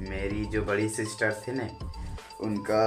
मेरी जो बड़ी सिस्टर थी ना, उनका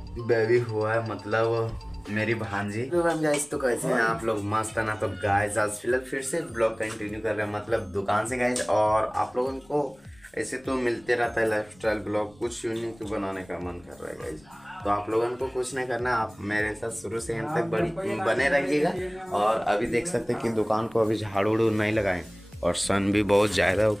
बेबी हुआ है मतलब मेरी भांजी। तो मैम गाइस तो कैसे हैं आप लोग? मस्त है ना? तो गाइस आज फ़िलहाल फिर से ब्लॉग कंटिन्यू कर रहे हैं मतलब दुकान से गाइस और आप लोगों को ऐसे तो मिलते रहता है लाइफ स्टाइल ब्लॉग कुछ यूनिक बनाने का मन कर रहा है गाइस तो आप लोगों को कुछ नहीं करना, आप मेरे साथ शुरू से एंड तक बड़ी बने रहिएगा, और अभी देख सकते हैं कि दुकान को अभी झाड़ू उड़ू नहीं लगाए, और सन भी बहुत ज़्यादा उग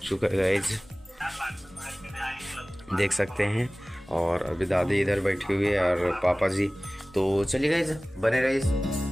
चुका है गाइस देख सकते हैं। और अभी दादी इधर बैठी हुई है और पापा जी। तो चलिए गाइज़ बने रहिए।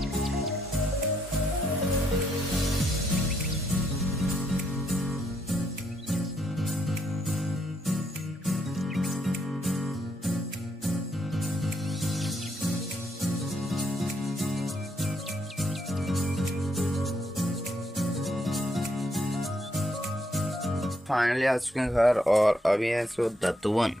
फाइनली आ चुके हैं घर और अभी है सो दतवन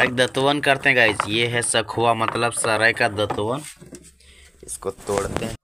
एक दतवन करते हैं गाइस ये है सखुआ मतलब सराय का दतवन इसको तोड़ते हैं।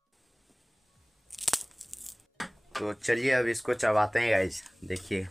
तो चलिए अब इसको चबाते हैं गाइस देखिए।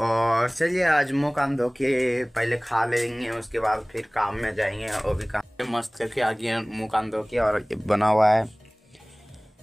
और चलिए, आज मुँह काम धो के पहले खा लेंगे, उसके बाद फिर काम में जाएँगे, और भी काम। मस्त करके आ आगे मुँह काम धो के, और बना हुआ है।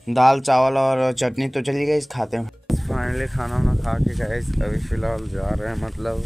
दाल, चावल और चटनी तो चलिए गई खाते हैं फाइनली खाना वाना खा के गए अभी फ़िलहाल जा रहे हैं मतलब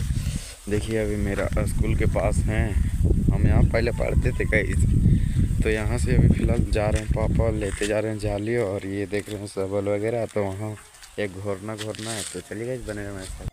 देखिए अभी मेरा स्कूल के पास है। हम यहाँ पहले पढ़ते थे कहीं तो यहाँ से अभी फ़िलहाल जा रहे हैं पापा, लेते जा रहे हैं जाली और ये देख रहे हैं सबल वगैरह तो वहाँ एक घोरना घोरना है। तो चलिए गए बने मेरे साथ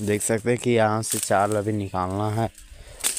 देख सकते हैं कि यहाँ से चाल अभी निकालना है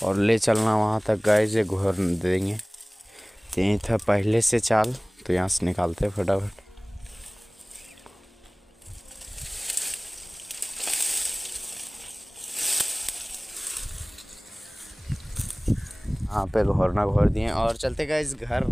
और ले चलना वहाँ तक गए से घोर देंगे। यही था पहले से चाल तो यहाँ से निकालते हैं फटाफट। यहाँ पे घोरना घोर दिए और चलते गए इस घर।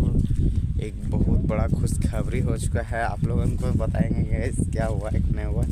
एक बहुत बड़ा खुशखबरी हो चुका है। आप लोगों को बताएँगे क्या हुआ है नहीं हुआ।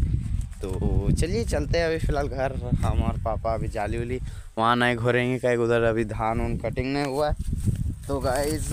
तो चलिए चलते हैं अभी फ़िलहाल घर। हम और पापा अभी जाली उली, वहाँ नहीं घोरेंगे। कहीं उधर अभी धान उन कटिंग नहीं हुआ है। तो गाइस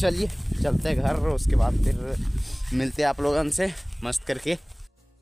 चलिए चलते घर। उसके बाद फिर मिलते हैं आप लोगों से मस्त करके।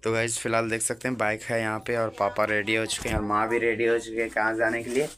तो गाइज़ फ़िलहाल देख सकते हैं बाइक है यहाँ पे और पापा रेडी हो चुके हैं और माँ भी रेडी हो चुके हैं कहाँ जाने के लिए।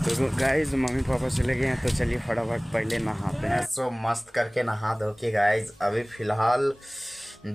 तो गाइज़ मम्मी पापा चले गए हैं तो चलिए फटाफट पहले नहाते हैं। सो मस्त करके नहा धो के गाइज़ अभी फ़िलहाल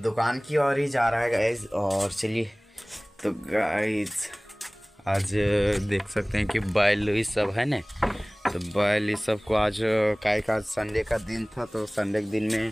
दुकान की ओर ही जा रहा है गाइज़ और चलिए तो गाइज़ आज देख सकते हैं कि बैल ये सब है ना? तो बैल ये सबको आज काय का संडे का दिन था तो संडे के दिन में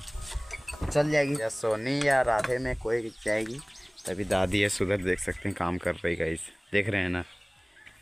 चल जाएगी। या सोनी या राधे में कोई जाएगी, तभी दादी है सुधर देख सकते हैं, काम कर रही गाइज़ देख रहे हैं ना?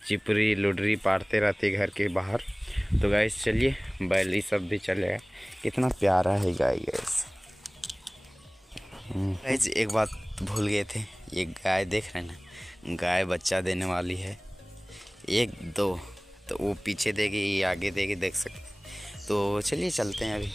चिपरी लुडरी पारते रहते घर के बाहर। तो गाइस चलिए, बैल सब भी चलेगा कितना प्यारा है गाय गैस गाइस एक बात भूल गए थे, ये गाय देख रहे हैं ना? गाय बच्चा देने वाली है। एक, दो तो वो पीछे देगी, ये आगे देगी, देख सकते तो चलिए, चलते हैं अभी।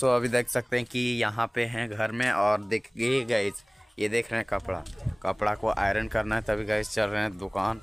तो अभी देख सकते हैं कि यहाँ पे हैं घर में और देख देखिए गाइस ये देख रहे हैं कपड़ा। कपड़ा को आयरन करना है, तभी गाइस चल रहे हैं दुकान।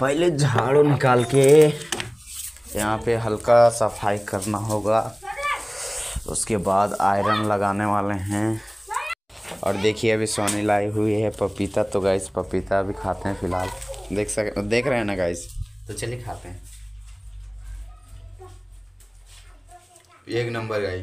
पहले झाड़ू निकाल के यहाँ पे हल्का सफ़ाई करना होगा। उसके बाद आयरन लगाने वाले हैं। और देखिए, अभी सोनी लाई हुई है पपीता। तो गाइस पपीता अभी खाते हैं फ़िलहाल। देख सक, देख रहे हैं ना गाइस तो चलिए खाते हैं। एक नंबर गाई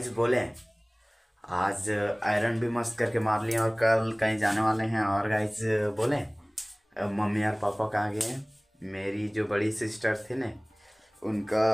इस बोले आज आयरन भी मस्त करके मार लिए और कल कहीं जाने वाले हैं। और गाइज़ बोले मम्मी और पापा कहाँ गए हैं? मेरी जो बड़ी सिस्टर थी ना, उनका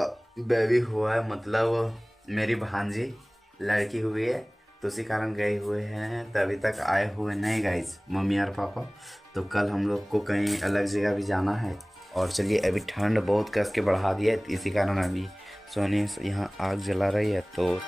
बेबी हुआ है मतलब मेरी भांजी लड़की हुई है तो उसी कारण गए हुए हैं, तभी तक आए हुए नहीं गाइज़ मम्मी और पापा। तो कल हम लोग को कहीं अलग जगह भी जाना है। और चलिए, अभी ठंड बहुत कस के बढ़ा दिया है, इसी कारण अभी सोनी यहाँ आग जला रही है तो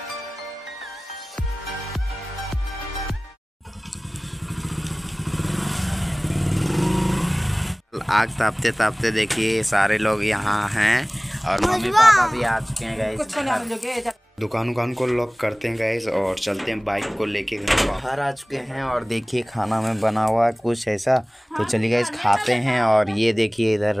आग तापते तापते देखिए सारे लोग यहाँ हैं और मम्मी पापा भी आ चुके हैं गए दुकान उकान को लॉक करते हैं गैस और चलते हैं बाइक को लेके घर बाहर आ चुके हैं और देखिए खाना में बना हुआ है कुछ ऐसा। तो चलिए गैस खाते हैं और ये देखिए इधर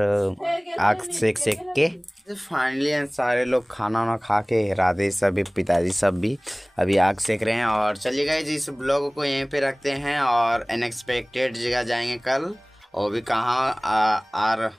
आग सेक सेक के। फाइनली सारे लोग खाना वाना खा के राधे सभी पिताजी सब भी अभी आग सेक रहे हैं। और चलिए गए इस ब्लॉग को यहीं पे रखते हैं और अनएक्सपेक्टेड जगह जाएँगे कल। और भी कहाँ और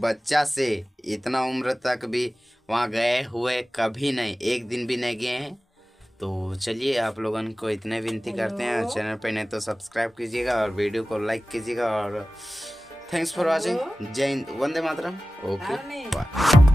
बच्चा से इतना उम्र तक भी वहाँ गए हुए कभी नहीं एक दिन भी नहीं गए हैं। तो चलिए आप लोगों को इतने विनती करते हैं चैनल पर नहीं तो सब्सक्राइब कीजिएगा और वीडियो को लाइक कीजिएगा और थैंक्स फॉर वॉचिंग जय हिंद वंदे मातरम। Okay bye